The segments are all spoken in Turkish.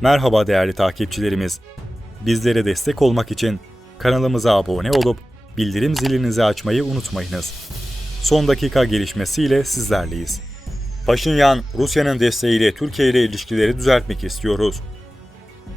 Merhaba değerli takipçilerimiz. Bizlere destek olmak için kanalımıza abone olup bildirim zilinizi açmayı unutmayınız. Son dakika gelişmesiyle sizlerleyiz. Paşinyan, Rusya'nın desteğiyle Türkiye ile ilişkileri düzeltmek istiyoruz.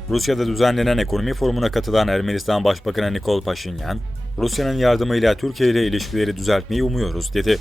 Rusya'da düzenlenen ekonomi forumuna katılan Ermenistan Başbakanı Nikol Paşinyan, Rusya'nın yardımıyla Türkiye ile ilişkileri düzeltmeyi umuyoruz dedi.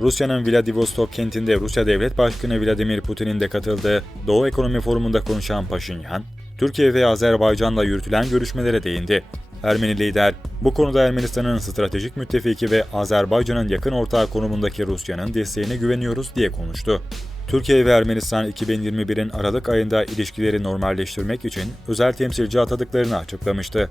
Rusya'nın Vladivostok kentinde Rusya Devlet Başkanı Vladimir Putin'in de katıldığı Doğu Ekonomi Forumu'nda konuşan Paşinyan, Türkiye ve Azerbaycan'la yürütülen görüşmelere değindi. Ermeni lider, bu konuda Ermenistan'ın stratejik müttefiki ve Azerbaycan'ın yakın ortağı konumundaki Rusya'nın desteğine güveniyoruz diye konuştu. Türkiye ve Ermenistan 2021'in Aralık ayında ilişkileri normalleştirmek için özel temsilci atadıklarını açıklamıştı.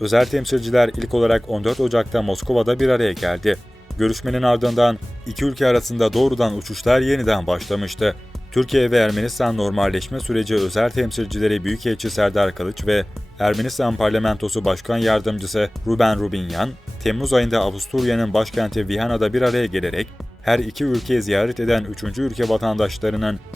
Özel temsilciler ilk olarak 14 Ocak'ta Moskova'da bir araya geldi. Görüşmenin ardından iki ülke arasında doğrudan uçuşlar yeniden başlamıştı. Türkiye ve Ermenistan normalleşme süreci özel temsilcileri Büyükelçi Serdar Kılıç ve Ermenistan Parlamentosu Başkan Yardımcısı Ruben Rubinyan, Temmuz ayında Avusturya'nın başkenti Viyana'da bir araya gelerek her iki ülkeyi ziyaret eden üçüncü ülke vatandaşlarının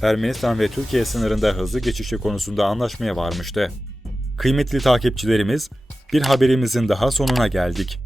Ermenistan ve Türkiye sınırında hızlı geçişi konusunda anlaşmaya varmıştı. Kıymetli takipçilerimiz, bir haberimizin daha sonuna geldik.